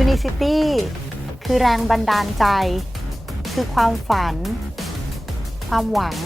Unicity คือแรงบันดาลใจ คือความฝัน ความหวัง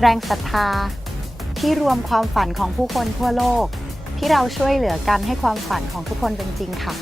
แรงศรัทธา ที่รวมความฝันของผู้คนทั่วโลก ที่เราช่วยเหลือกันให้ความฝันของทุกคนเป็นจริงค่ะ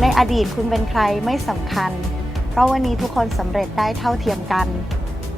ในอดีตคุณเป็นใครไม่สำคัญ ราะวันนี้ทุกคนสำเร็จได้เท่าเทียมกัน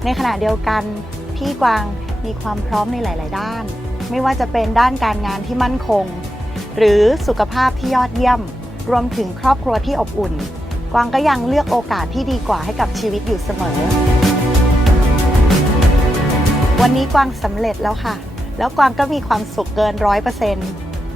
ในขณะเดียวกันพี่กวางมีความพร้อมในหลาย ๆ ด้าน ไม่ว่าจะเป็นด้านการงานที่มั่นคง หรือสุขภาพที่ยอดเยี่ยม รวมถึงครอบครัวที่อบอุ่น กวางก็ยังเลือกโอกาสที่ดีกว่าให้กับชีวิตอยู่เสมอ วันนี้กวางสำเร็จแล้วค่ะ แล้วกวางก็มีความสุขเกินร้อยเปอร์เซ็นต์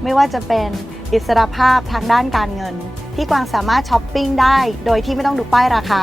ไม่ว่าจะเป็น อิสรภาพทางด้านการเงิน ที่กวางสามารถช้อปปิ้งได้โดยที่ไม่ต้องดูป้ายราคา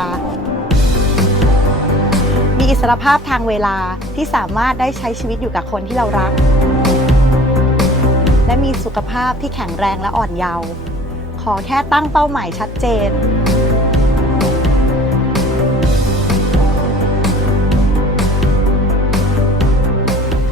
มีอิสรภาพทางเวลาที่สามารถได้ใช้ชีวิตอยู่กับคนที่เรารัก และมีสุขภาพที่แข็งแรงและอ่อนเยาว์ขอแค่ตั้งเป้าหมายชัดเจน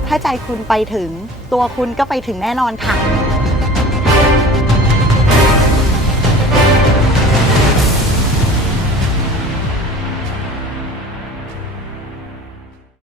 ถ้าใจคุณไปถึง ตัวคุณก็ไปถึงแน่นอนค่ะ